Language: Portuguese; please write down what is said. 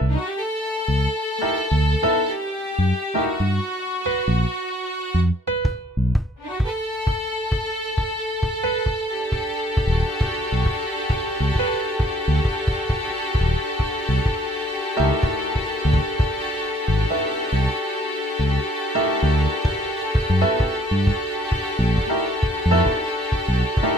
Música